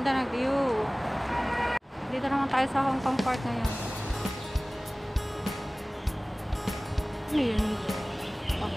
Ganda ng view. Dito naman tayo sa Hong Kong Park ngayon. Ano yun? Oh.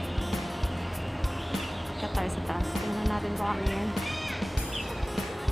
Kaya tayo sa taas. Tingnan natin kung ano yan.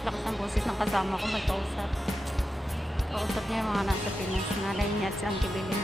Lakas ng boses ng kasama ko. May kausap. Kausap niya yung mga nasa Pinas. Nanay niya at si Auntie Bilin.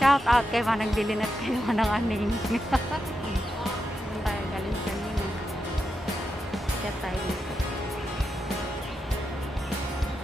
Shout out kay Manang Bilin at kay Manang Aning.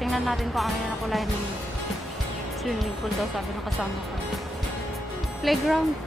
Tingnan natin kung ano yung nakulay ng swimming pool daw sabi ng kasama ko. Playground.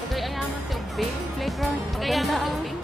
Pagay ayaman ti Ubing. Playground. Pagay ayaman ah. Ubing.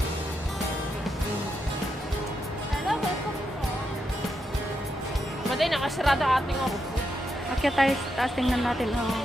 Hello, welcome po. Maday, nakasarado ating ako. Akyat tayo sa taas, tingnan natin. Oh.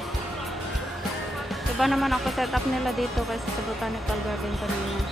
Iba naman ang set-up nila dito kasi sa Botanical Garden kanina.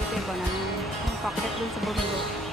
Dito iba na naman. Yung packet dun sa bundok.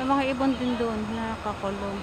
May mga ibon din doon na nakakulong.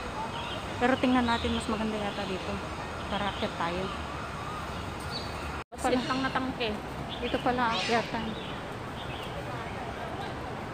Pero tingnan natin mas maganda yata dito. Tara, akyat tayo. Pasit lang na tangke. Dito pala akyatan.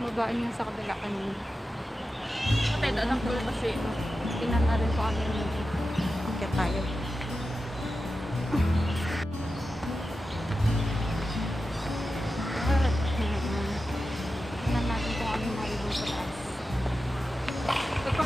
Mabain yung sa kabila kanina. Patay, dalang ko kasi. Tingnan natin kung ano yung akyat tayo.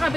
Sa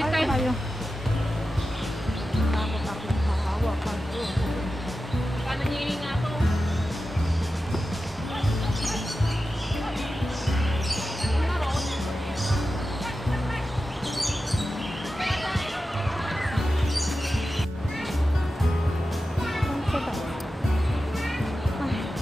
taas?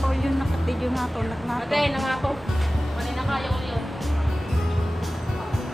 Ay, oh, nakatidyo nga to. Naknato. Maday, na nga ako. Mali na kaya ko yun.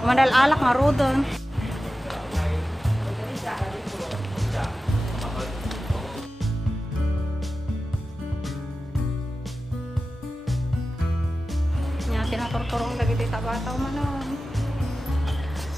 Manalalak nga ro tinatortorong lagi di tabataw manon.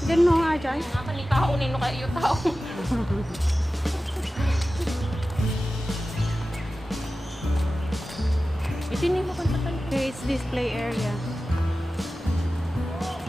Diyan mo nga dyan. Nga ni tao, nino kayo yung tao. Itinin mo kung tatal. Okay, it's display area.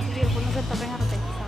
Hindi ako nagtabi nga rin sa.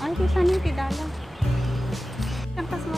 Ay, kita niyo, tidala. Kantas mo.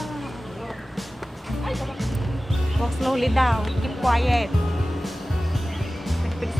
Walk slowly down. Keep quiet.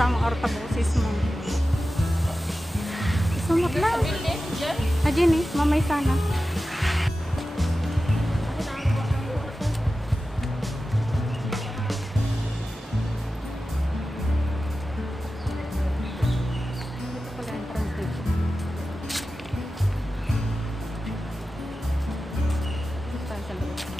Nagpigsa mo ang tabusis mo. Sumot lang. Ah, Jenny, mamay sana.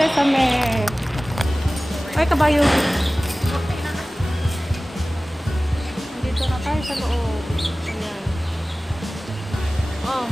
Sesame. Ay, kabayo. Dito na tayo sa loob. Ayan. oh,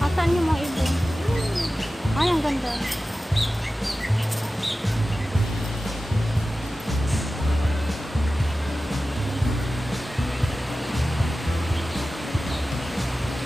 Asan yung mga ibon? Ay, ang ganda.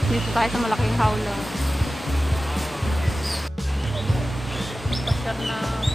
Dito tayo sa malaking hawla. chân ờ,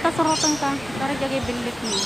Kita surutan ka. Dari jagay bilit mo.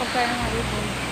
pagkain ng ibon.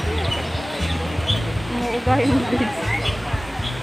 bilis.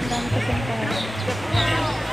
Ang dami kasi ang tayo.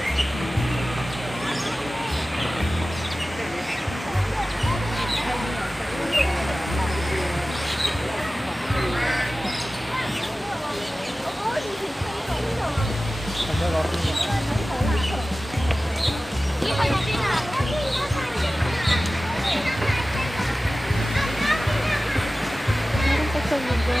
Sa baba.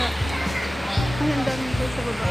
Ang dami ko sa baba.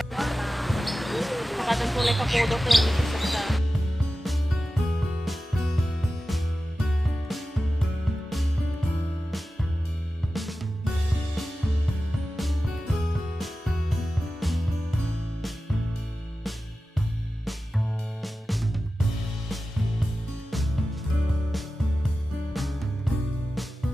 Nakatang kulay ka po hindi ko sa